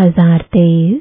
2023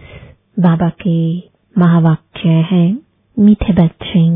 बाबा के महावाक्य हैं, मीठे बच्चे,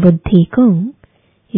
बुद्धि को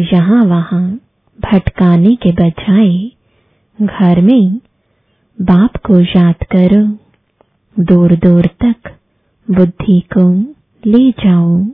यहाँ वहाँ भटकाने के बजाय घर में बाप को याद करो। दूर दूर तक बुद्धि को ले जाओ।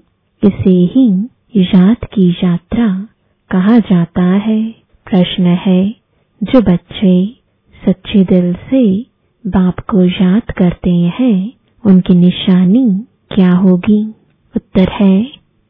इसे ही याद की यात्रा कहा जाता है। प्रश्न है, जो बच्चे सच्चे दिल से बाप को याद करते हैं, उनकी निशानी क्या होगी? उत्तर है,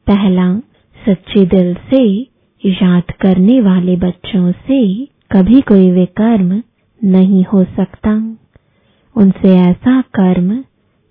पहला, सच्चे दिल से याद करने वाले बच्चों से कभी कोई विकर्म नहीं हो सकता। उनसे ऐसा कर्म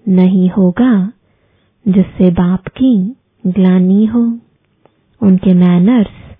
नहीं होगा जिससे बाप की ग्लानी हो। उनके मैनर्स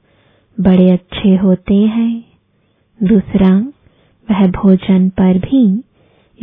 बड़े अच्छे होते हैं। दूसरा, वह भोजन पर भी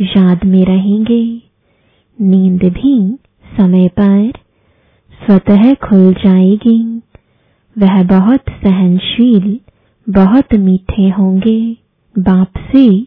याद में रहेंगे। नींद भी समय पर स्वतः खुल जाएगी। वह बहुत सहनशील, बहुत मीठे होंगे। बाप से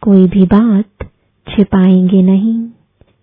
कोई भी बात छिपाएँगे नहीं।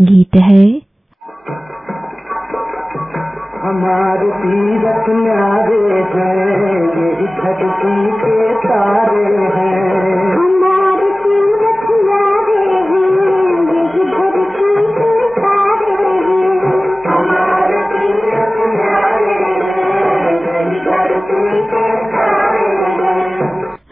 गीत है। हमारे तीरथ न्यारे हैं यही धरती के तारे हैं।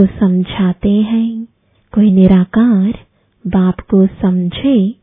को समझाते हैं। कोई निराकार बाप को समझे,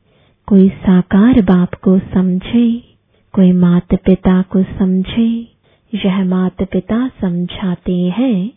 कोई साकार बाप को समझे, कोई माता पिता को समझे। यह माता पिता समझाते हैं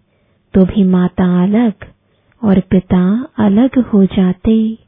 तो भी माता अलग और पिता अलग हो जाते।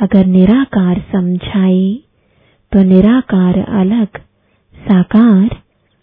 अगर निराकार समझाए तो निराकार अलग, साकार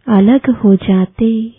अलग हो जाते।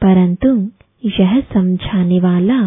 परंतु यह समझाने वाला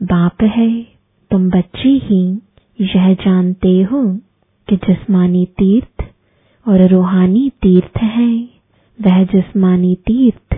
बाप है। तुम बच्चे ही यह जानते हो कि जिस्मानी तीर्थ और रूहानी तीर्थ है। वह जिस्मानी तीर्थ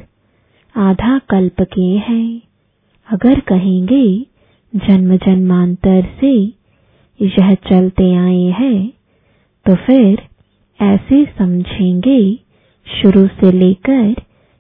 आधा कल्प के हैं। अगर कहेंगे जन्म जन्मांतर से यह चलते आए हैं तो फिर ऐसे समझेंगे शुरू से लेकर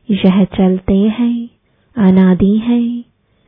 यह चलते हैं। अनादि है।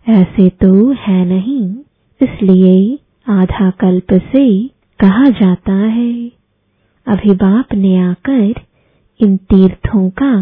ऐसे तो है नहीं, इसलिए आधा कल्प से कहा जाता है। अभी बाप ने आकर इन तीर्थों का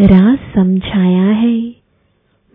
राज समझाया है।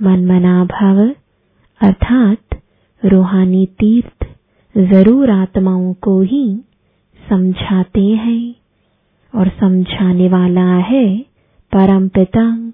मनमना भव, अर्थात रूहानी तीर्थ, ज़रूर आत्माओं को ही समझाते हैं। और समझाने वाला है परम पिता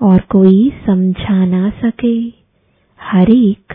और कोई समझा ना सके। हर एक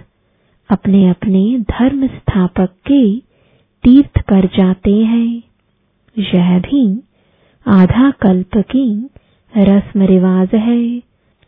अपने अपने धर्म स्थापक के तीर्थ पर जाते हैं। यह भी आधा कल्प की रस्म रिवाज है।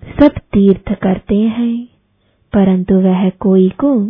सब तीर्थ करते हैं, परंतु वह कोई को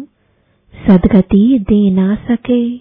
सदगति दे ना सके।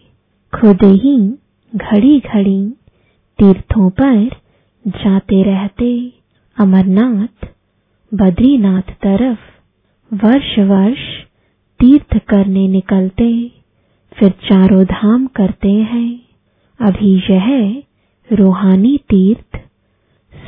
खुद ही घड़ी घड़ी तीर्थों पर जाते रहते। अमरनाथ बद्रीनाथ तरफ़ वर्ष वर्ष तीर्थ करने निकलते, फिर चारों धाम करते हैं। अभी यह रूहानी तीर्थ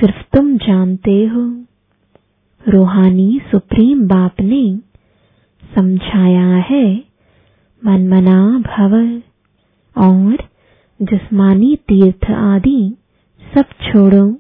सिर्फ़ तुम जानते हो। रूहानी सुप्रीम बाप ने समझाया है, मनमना भव। और जिस्मानी तीर्थ आदि सब छोड़ो,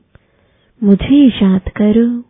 मुझे याद करो।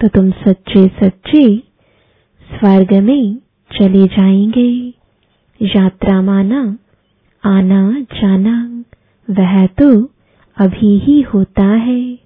तो तुम सच्चे सच्चे स्वर्ग में चले जाएँगे। यात्रा माना, आना जाना, वह तो अभी ही होता है।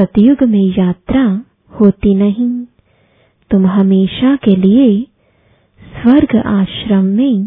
सतयुग में यात्रा होती नहीं। तुम हमेशा के लिए स्वर्ग आश्रम में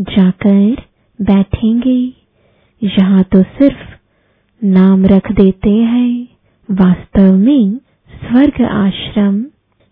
जाकर बैठेंगे। यहाँ तो सिर्फ़ नाम रख देते हैं, वास्तव में स्वर्ग आश्रम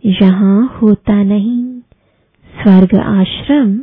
यहाँ होता नहीं। स्वर्ग आश्रम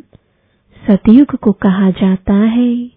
सतयुग को कहा जाता है।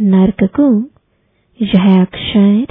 नरक को यह अक्षर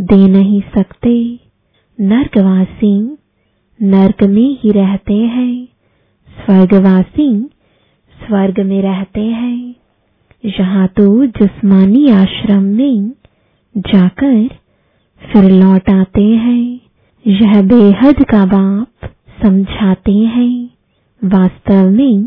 दे नहीं सकते। नर्कवासी नर्क में ही रहते हैं। स्वर्गवासी स्वर्ग में रहते हैं। यहाँ तो जिस्मानी आश्रम में जाकर फिर लौट आते हैं। यह बेहद का बाप समझाते हैं। वास्तव में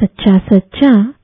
सच्चा सच्चा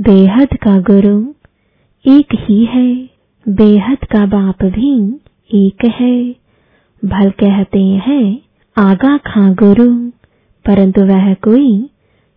बेहद का गुरु एक ही है। बेहद का बाप भी एक है। भल कहते हैं, आगा खां गुरु, परंतु वह कोई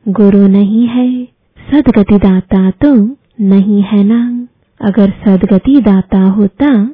गुरु नहीं है। सदगति दाता तो नहीं है ना। अगर सदगति दाता होता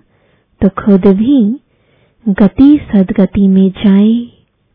तो खुद भी गति सदगति में जाए।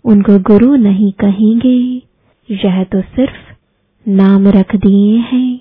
उनको गुरु नहीं कहेंगे। यह तो सिर्फ़ नाम रख दिए हैं।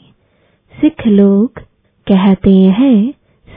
सिख लोग कहते हैं,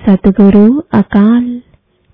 सतगुरु अकाल।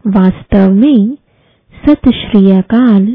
वास्तव में सत श्री अकाल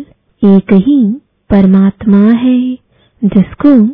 एक ही परमात्मा है, जिसको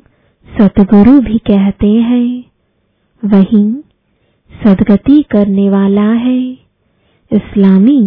सतगुरु भी कहते हैं। वही सदगति करने वाला है। इस्लामी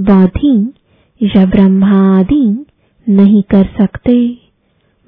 बौद्धि या ब्रह्मा आदि नहीं कर सकते।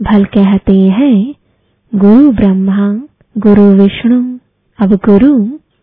भल कहते हैं, गुरु ब्रह्मा, गुरु विष्णु। अब गुरु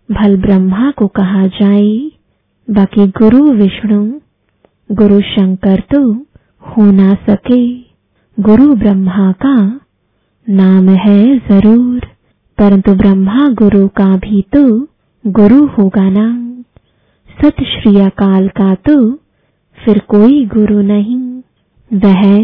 भल ब्रह्मा को कहा जाए। बाकी गुरु विष्णु, गुरु शंकर तो हो ना सके। गुरु ब्रह्मा का नाम है ज़रूर, परंतु ब्रह्मा गुरु का भी तो गुरु होगा ना। सत श्री अकाल का तो फिर कोई गुरु नहीं। वह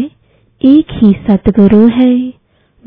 एक ही सतगुरु है।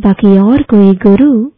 बाकी और कोई गुरु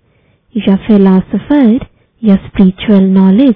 या फिलोसोफर या स्पिरिचुअल नॉलेज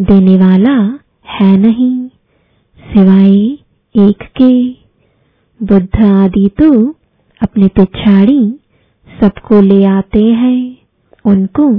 देने वाला है नहीं। सिवाय एक के। बुद्ध आदि तो अपने पिछाड़ी सबको ले आते हैं। उनको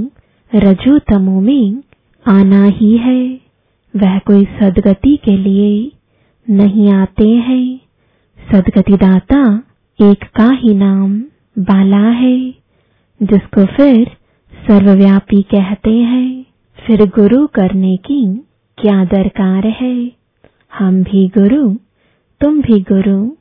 रजो तमो में आना ही है। वह कोई सदगति के लिए नहीं आते हैं। सदगति दाता एक का ही नाम बाला है, जिसको फिर सर्वव्यापी कहते हैं। फिर गुरु करने की क्या दरकार है? हम भी गुरु, तुम भी गुरु,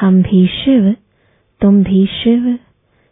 हम भी शिव, तुम भी शिव।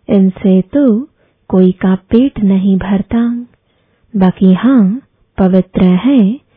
इनसे तो कोई का पेट नहीं भरता। बाकी हाँ पवित्र है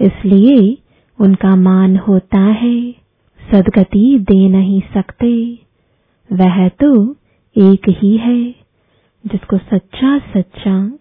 इसलिए उनका मान होता है, सदगति दे नहीं सकते। वह तो एक ही है, जिसको सच्चा सच्चा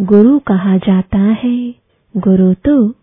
गुरु कहा जाता है। गुरु तो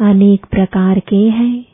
अनेक प्रकार के हैं।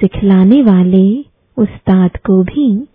सिखलाने वाले उस्ताद को भी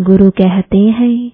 गुरु कहते हैं।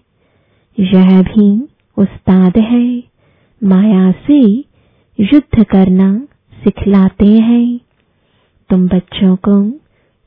यह भी उस्ताद है। माया से युद्ध करना सिखलाते हैं। तुम बच्चों को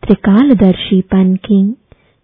त्रिकालदर्शीपन की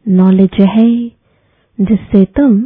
नॉलेज है, जिससे तुम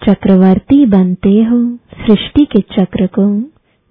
चक्रवर्ती बनते हो। सृष्टि के चक्र को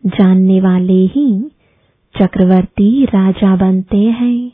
जानने वाले ही चक्रवर्ती राजा बनते हैं।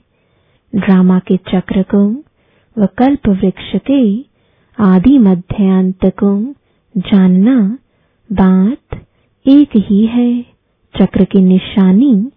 ड्रामा के चक्र को व कल्प वृक्ष के आदि मध्य अंत को जानना बात एक ही है। चक्र की निशानी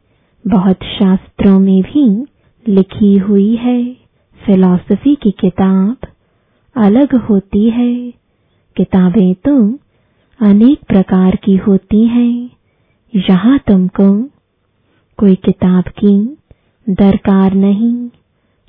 बहुत शास्त्रों में भी लिखी हुई है। फिलॉसफी की किताब अलग होती है। किताबें तो अनेक प्रकार की होती हैं। यहाँ तुमको कोई किताब की दरकार नहीं।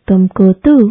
तुमको तो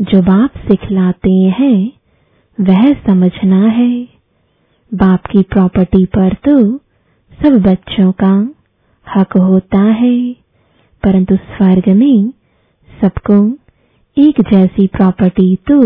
जो बाप सिखलाते हैं, वह समझना है। बाप की प्रॉपर्टी पर तो सब बच्चों का हक होता है, परंतु स्वर्ग में सबको एक जैसी प्रॉपर्टी तो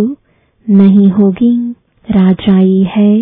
नहीं होगी। राजाई है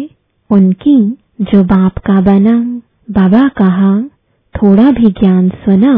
उनकी जो बाप का बना। बाबा कहा, थोड़ा भी ज्ञान सुना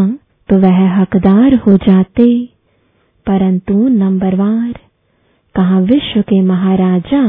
तो वह हकदार हो जाते। परंतु नंबरवार कहा, विश्व के महाराजा,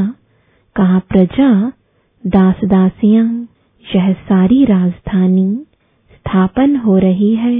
कहा, प्रजा दास दासियाँ यह सारी राजधानी स्थापन हो रही है।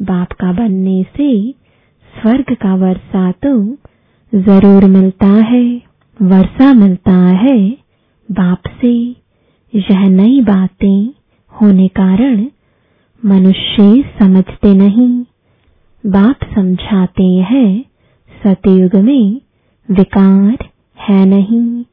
बाप का बनने से स्वर्ग का वर्षा तो ज़रूर मिलता है, वर्षा मिलता है बाप से। यह नई बातें होने कारण मनुष्य समझते नहीं, बाप समझाते हैं, सतयुग में विकार है नहीं,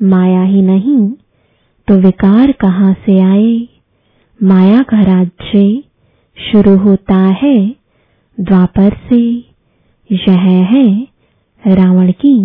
माया ही नहीं तो विकार कहाँ से आए? माया का राज्य शुरू होता है द्वापर से। यह है रावण की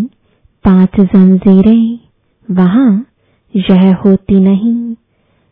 पाँच जंजीरें। वहाँ यह होती नहीं।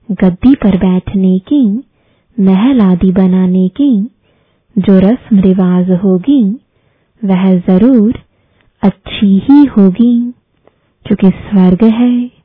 गद्दी पर बैठने की, महल आदि बनाने की जो रस्म रिवाज होगी, वह ज़रूर अच्छी ही होगी, क्योंकि स्वर्ग है।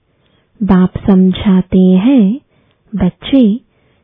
बाप समझाते हैं, बच्चे,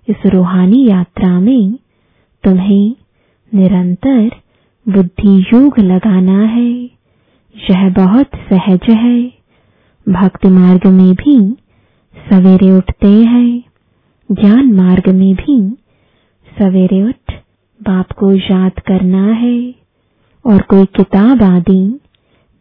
इस रूहानी यात्रा में तुम्हें निरंतर बुद्धि योग लगाना है। यह बहुत सहज है। भक्ति मार्ग में भी सवेरे उठते हैं। ज्ञान मार्ग में भी सवेरे उठ बाप को याद करना है। और कोई किताब आदि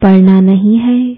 पढ़ना नहीं है।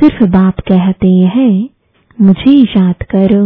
सिर्फ़ बाप कहते हैं मुझे याद करो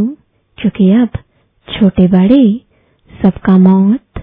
क्योंकि अब छोटे बड़े सबका मौत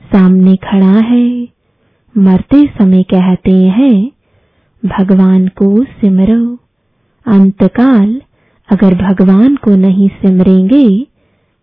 सामने खड़ा है। मरते समय कहते हैं, भगवान को सिमरो। अंतकाल अगर भगवान को नहीं सिमरेंगे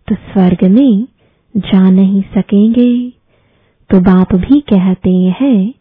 तो स्वर्ग में जा नहीं सकेंगे। तो बाप भी कहते हैं,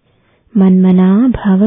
मनमना भव।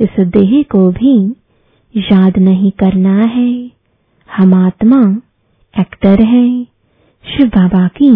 इस देह को भी याद नहीं करना है। हम आत्मा एक्टर है, शिव बाबा की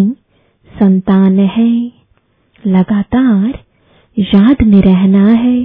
संतान है। लगातार याद में रहना है।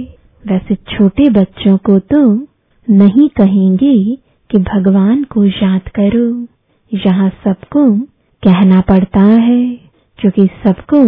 वैसे छोटे बच्चों को तो नहीं कहेंगे कि भगवान को याद करो। यहाँ सबको कहना पड़ता है, क्योंकि सबको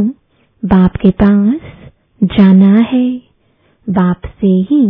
बाप के पास जाना है। बाप से ही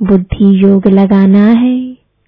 बुद्धि योग लगाना है।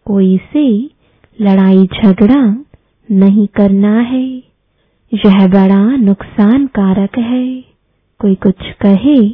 कोई से लड़ाई झगड़ा नहीं करना है। यह बड़ा नुकसान कारक है। कोई कुछ कहे,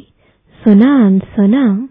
सुना अनसुना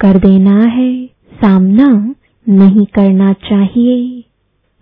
कर देना है। सामना नहीं करना चाहिए।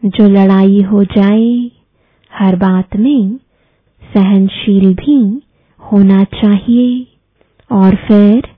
जो लड़ाई हो जाए, हर बात में सहनशील भी होना चाहिए। और फिर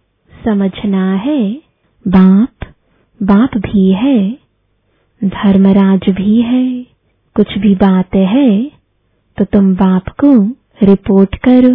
समझना है, बाप बाप भी है। धर्मराज भी है, कुछ भी बात है तो तुम बाप को रिपोर्ट करो।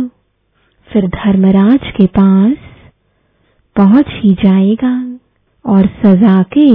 फिर धर्मराज के पास पहुँच ही जाएगा और सजा के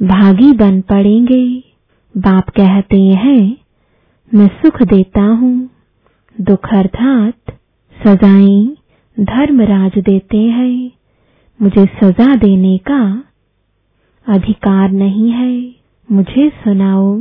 भागी बन पड़ेंगे। बाप कहते हैं, मैं सुख देता हूँ। दुख अर्थात सजाएँ धर्मराज देते हैं। मुझे सजा देने का अधिकार नहीं है। मुझे सुनाओ,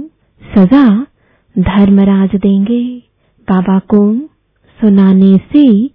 सजा धर्मराज देंगे। बाबा को सुनाने से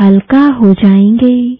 हल्का हो जाएँगे,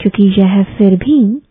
क्योंकि यह फिर भी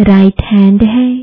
राइट हैंड है।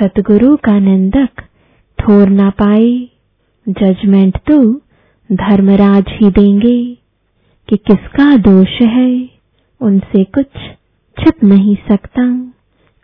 सतगुरु का निंदक ठोर ना पाए। जजमेंट तो धर्मराज ही देंगे, कि किसका दोष है, उनसे कुछ छिप नहीं सकता।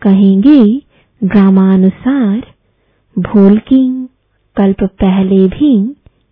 कहेंगे ड्रामानुसार भूल की कल्प पहले भी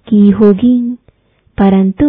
की होगी परंतु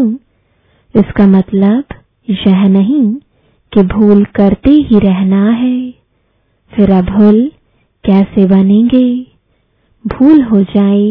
इसका मतलब यह नहीं कि भूल करते ही रहना है। फिर अभूल कैसे बनेंगे? भूल हो जाए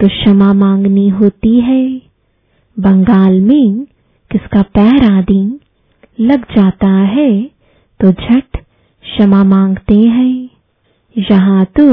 तो क्षमा मांगनी होती है। बंगाल में किसका पैर आदि लग जाता है तो झट क्षमा मांगते हैं। यहाँ तो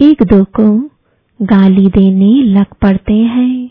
एक दो को गाली देने लग पड़ते हैं।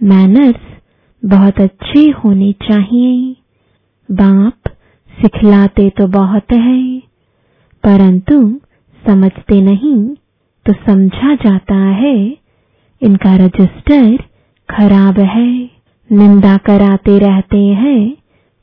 मैनर्स बहुत अच्छे होने चाहिए। बाप सिखलाते तो बहुत है, परंतु समझते नहीं तो समझा जाता है। इनका रजिस्टर खराब है। निंदा कराते रहते हैं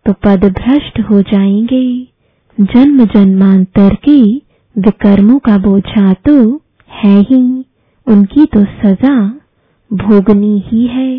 तो पद भ्रष्ट हो जाएँगे। जन्म जन्मांतर की विकर्मों का बोझा तो है ही, उनकी तो सजा भोगनी ही है।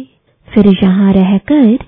फिर यहाँ रहकर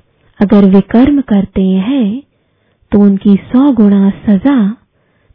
अगर विकर्म करते हैं तो उनकी सौ गुणा सजा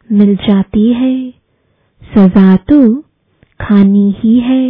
मिल जाती है। सजा तो खानी ही है।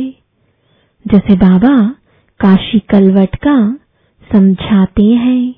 जैसे बाबा काशी कलवट का समझाते हैं,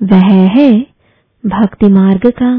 वह है भक्ति मार्ग का,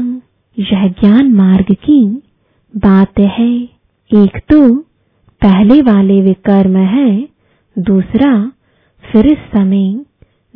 यह ज्ञान मार्ग की बात है। एक तो पहले वाले विकर्म है, दूसरा फिर इस समय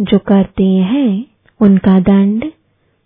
जो करते हैं, उनका दंड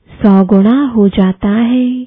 सौ गुणा हो जाता है।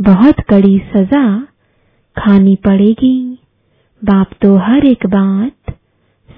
बहुत कड़ी सजा खानी पड़ेगी। बाप तो हर एक बात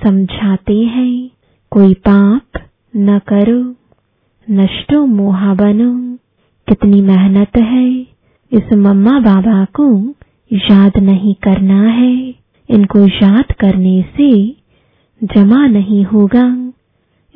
समझाते हैं, कोई पाप न करो, नष्टो मोहा बनो। कितनी मेहनत है, इस मम्मा बाबा को याद नहीं करना है। इनको याद करने से जमा नहीं होगा।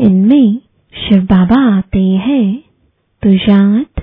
इनमें शिव बाबा आते हैं। तो याद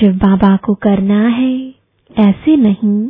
शिव बाबा को करना है। ऐसे नहीं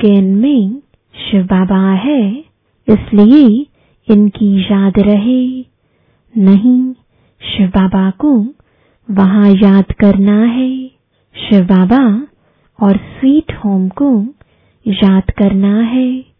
कि इनमें शिव बाबा है। इसलिए इनकी याद रहे। नहीं शिव बाबा को वहाँ याद करना है। शिव बाबा और स्वीट होम को याद करना है।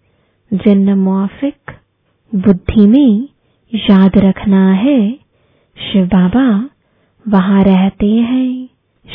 जिन मुआफिक बुद्धि में याद रखना है, शिव बाबा वहाँ रहते हैं।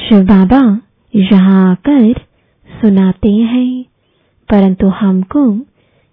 शिव बाबा यहाँ आकर सुनाते हैं। परंतु हमको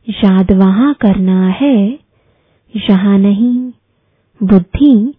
याद वहाँ करना है, यहाँ नहीं। बुद्धि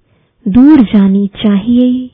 दूर जानी चाहिए,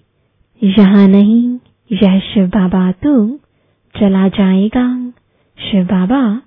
यहाँ नहीं। यह शिव बाबा तो चला जाएगा। शिव बाबा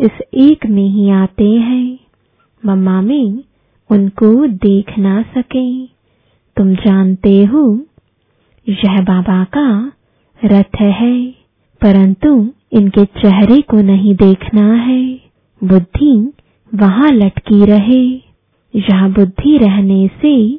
इस एक में ही आते हैं। मम्मा उनको देख ना सके। तुम जानते हो, यह बाबा का रथ है, परंतु इनके चेहरे को नहीं देखना है। बुद्धि वहाँ लटकी रहे। यह बुद्धि रहने से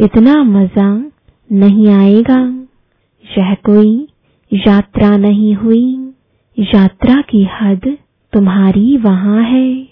इतना मज़ा नहीं आएगा। यह कोई यात्रा नहीं हुई। यात्रा की हद तुम्हारी वहाँ है।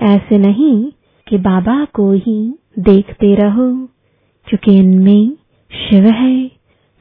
ऐसे नहीं कि बाबा को ही देखते रहो, क्योंकि इनमें शिव है।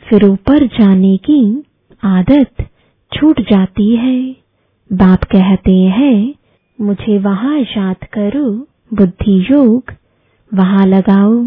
फिर ऊपर जाने की आदत छूट जाती है। बाप कहते हैं, मुझे वहाँ याद करो, बुद्धि योग, वहाँ लगाओ।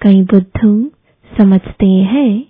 कई बुद्धू समझते हैं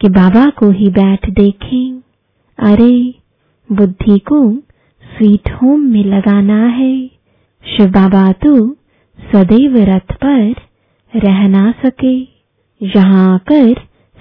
कि बाबा को ही बैठ देखें। अरे, बुद्धि को स्वीट होम में लगाना है। शिव बाबा तो सदैव रथ पर रह ना सके। यहाँ आकर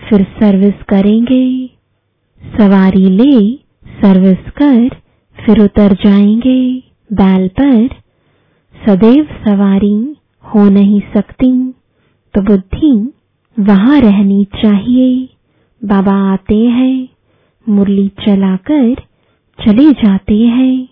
फिर सर्विस करेंगे। सवारी ले, सर्विस कर, फिर उतर जाएँगे। बैल पर सदैव सवारी हो नहीं सकती। तो बुद्धि वहाँ रहनी चाहिए। बाबा आते हैं, मुरली चलाकर चले जाते हैं।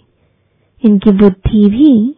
इनकी बुद्धि भी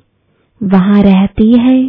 वहाँ रहती है।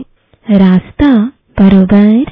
रास्ता बरोबर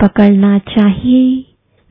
पकड़ना चाहिए,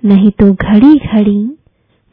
नहीं तो घड़ी घड़ी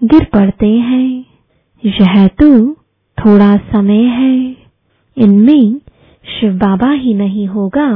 गिर पड़ते हैं। यह तो थोड़ा समय है। इनमें शिव बाबा ही नहीं होगा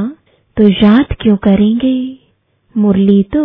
तो याद क्यों करेंगे? मुरली तो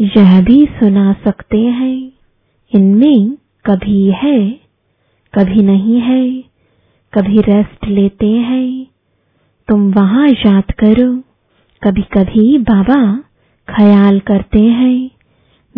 यह भी सुना सकते हैं। इनमें कभी है कभी नहीं है, कभी रेस्ट लेते हैं। तुम वहाँ याद करो कभी कभी बाबा ख्याल करते हैं।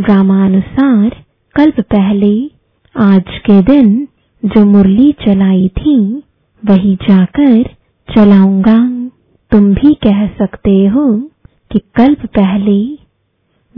ग्रामानुसार कल्प पहले, आज के दिन जो मुरली चलाई थी, वही जाकर चलाऊँगा। तुम भी कह सकते हो कि कल्प पहले,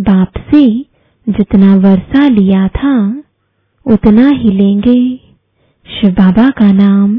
बाप से जितना वर्षा लिया था, उतना ही लेंगे। शिव बाबा का नाम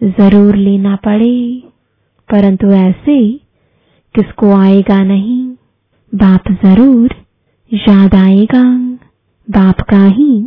ज़रूर लेना पड़े, परंतु ऐसे किसको आएगा नहीं? बाप ज़रूर याद आएगा। बाप का ही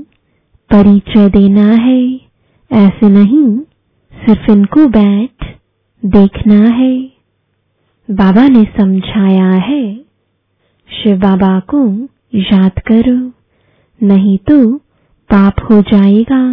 परिचय देना है। ऐसे नहीं, सिर्फ़ इनको बैठ देखना है। बाबा ने समझाया है, शिव बाबा को याद करो, नहीं तो पाप हो जाएगा।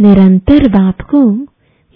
निरंतर बाप को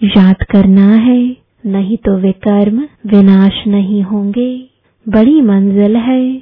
याद करना है। नहीं तो वे कर्म विनाश नहीं होंगे। बड़ी मंजिल है।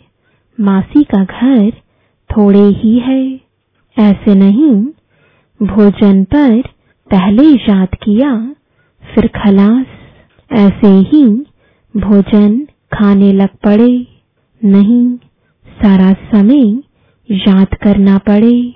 मासी का घर थोड़े ही है। ऐसे नहीं, भोजन पर पहले याद किया, फिर खलास। ऐसे ही भोजन खाने लग पड़े। नहीं, सारा समय याद करना पड़े।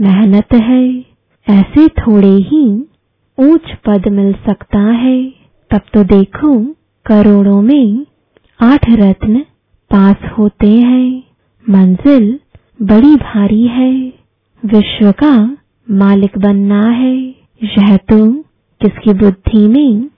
मेहनत है। ऐसे थोड़े ही ऊंच पद मिल सकता है। तब तो देखो, करोड़ों में आठ रत्न पास होते हैं। मंजिल बड़ी भारी है। विश्व का मालिक बनना है। यह तो किसकी बुद्धि में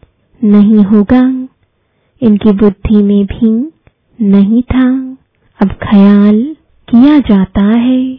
नहीं होगा। इनकी बुद्धि में भी नहीं था। अब ख्याल किया जाता है।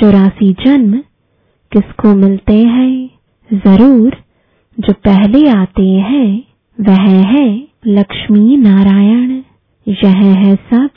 चौरासी जन्म किसको मिलते हैं? ज़रूर, जो पहले आते हैं, वह है लक्ष्मी नारायण। यह है सब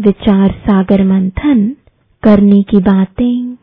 विचार सागर मंथन करने की बातें।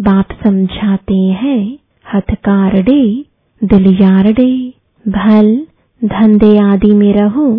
बाप समझाते हैं हथकारडे दिलयारडे भल धंधे आदि में रहो,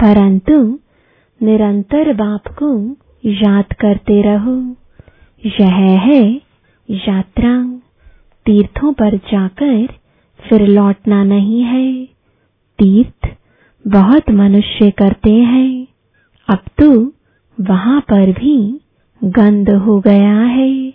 परंतु निरंतर बाप को याद करते रहो। यह है यात्रा तीर्थों पर जाकर फिर लौटना नहीं है। तीर्थ बहुत मनुष्य करते हैं। अब तो वहाँ पर भी गंध हो गया है।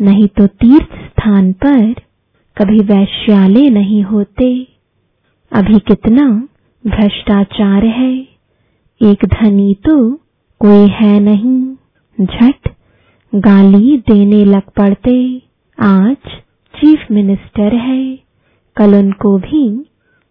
नहीं तो तीर्थ स्थान पर कभी वैश्यालय नहीं होते। अभी कितना भ्रष्टाचार है। एक धनी तो कोई है नहीं। झट गाली देने लग पड़ते। आज चीफ मिनिस्टर है कल उनको भी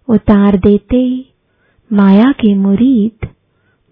उतार देते, माया के मुरीद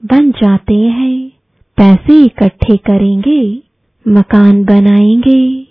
बन जाते हैं, पैसे इकट्ठे करेंगे, मकान बनाएँगे,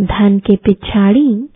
धन के पिछाड़ी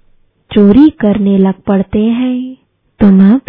चोरी करने लग पड़ते हैं। तुम अब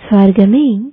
स्वर्ग में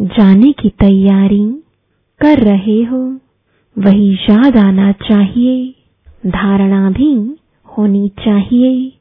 जाने की तैयारी कर रहे हो, वही याद आना चाहिए, धारणा भी होनी चाहिए।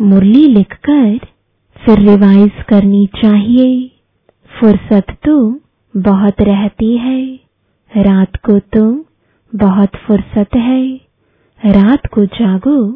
मुरली लिखकर फिर रिवाइज करनी चाहिए। फुर्सत तो बहुत रहती है। रात को तो बहुत फुर्सत है। रात को जागो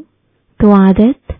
तो आदत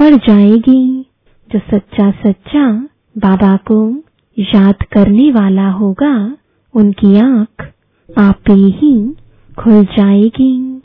पड़ जाएगी। जो सच्चा सच्चा बाबा को याद करने वाला होगा, उनकी आँख आप ही खुल जाएगी।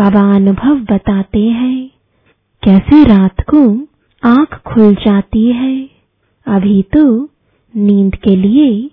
अनुभव बताते हैं, कैसे रात को आँख खुल जाती है। अभी तो नींद के लिए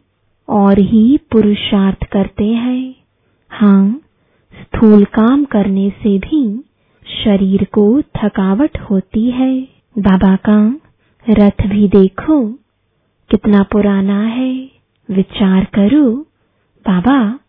और ही पुरुषार्थ करते हैं। हाँ स्थूल काम करने से भी शरीर को थकावट होती है। बाबा का रथ भी देखो, कितना पुराना है। विचार करो, बाबा,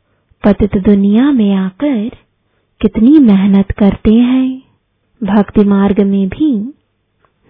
पतित दुनिया में आकर कितनी मेहनत करते हैं। भक्ति मार्ग में भी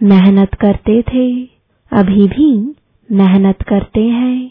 मेहनत करते थे। अभी भी मेहनत करते हैं।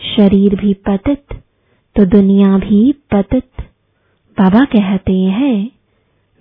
शरीर भी पतित तो दुनिया भी पतित। बाबा कहते हैं,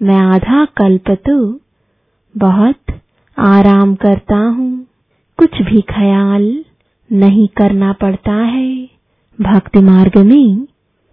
मैं आधा कल्प तो बहुत आराम करता हूँ। कुछ भी ख्याल नहीं करना पड़ता है। भक्ति मार्ग में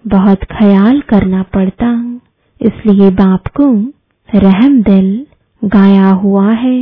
बहुत ख्याल करना पड़ता इसलिए बाप को रहम दिल गाया हुआ है।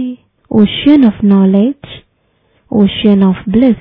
Ocean of knowledge ocean of bliss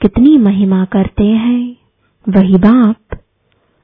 कितनी महिमा करते हैं। वही बाप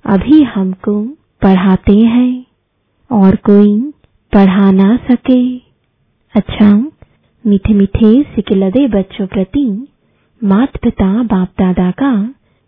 अभी हमको पढ़ाते हैं और कोई पढ़ा ना सके। अच्छा मीठे मीठे सिकिलदे बच्चों प्रति मात पिता बाप दादा का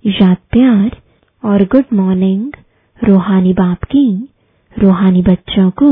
याद प्यार और गुड मॉर्निंग रूहानी बाप की रूहानी बच्चों को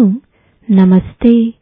नमस्ते।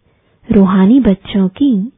रूहानी बच्चों की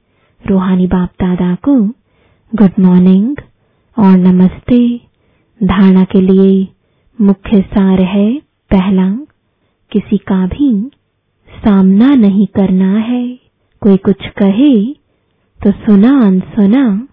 रूहानी बाप दादा को गुड मॉर्निंग और नमस्ते। धारणा के लिए मुख्य सार है पहला, किसी का भी सामना नहीं करना है। कोई कुछ कहे तो सुना अनसुना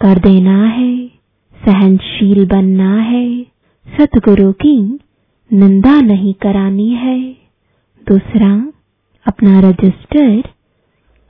कर देना है। सहनशील बनना है। सतगुरु की निंदा नहीं करानी है। दूसरा, अपना रजिस्टर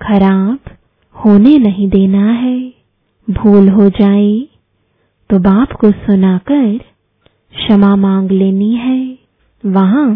खराब होने नहीं देना है, भूल हो जाए तो बाप को सुनाकर क्षमा मांग लेनी है। वहाँ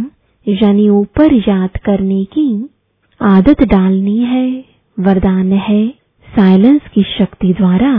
यानी ऊपर याद करने की आदत डालनी है। वरदान है साइलेंस की शक्ति द्वारा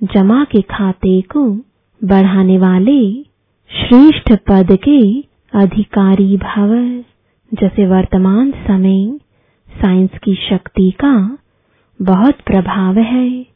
जमा के खाते को बढ़ाने वाले श्रेष्ठ पद के अधिकारी भव जैसे वर्तमान समय साइंस की शक्ति का बहुत प्रभाव है।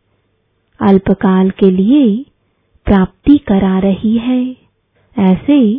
अल्पकाल के लिए प्राप्ति करा रही है। ऐसे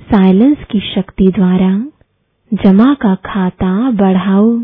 साइलेंस की शक्ति द्वारा जमा का खाता बढ़ाओ।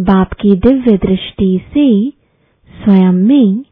बाप की दिव्य दृष्टि से स्वयं में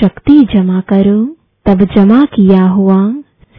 शक्ति जमा करो। तब जमा किया हुआ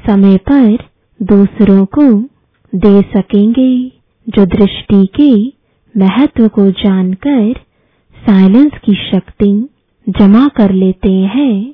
समय पर दूसरों को दे सकेंगे। जो दृष्टि के महत्व को जानकर साइलेंस की शक्ति जमा कर लेते हैं,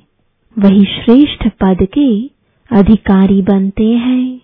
वही श्रेष्ठ पद के अधिकारी बनते हैं।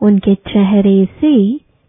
उनके चेहरे से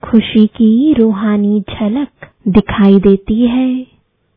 खुशी की रूहानी झलक दिखाई देती है।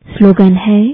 स्लोगन है,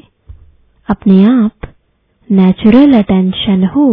अपने आप नेचुरल अटेंशन हो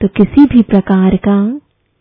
तो किसी भी प्रकार का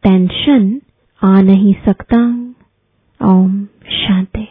टेंशन आ नहीं सकता। Om Shanti.